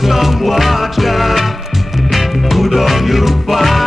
some water. Put on your fire.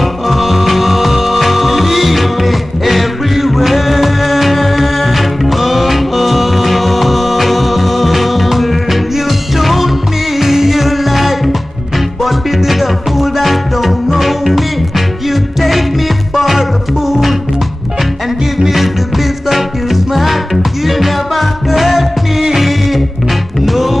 know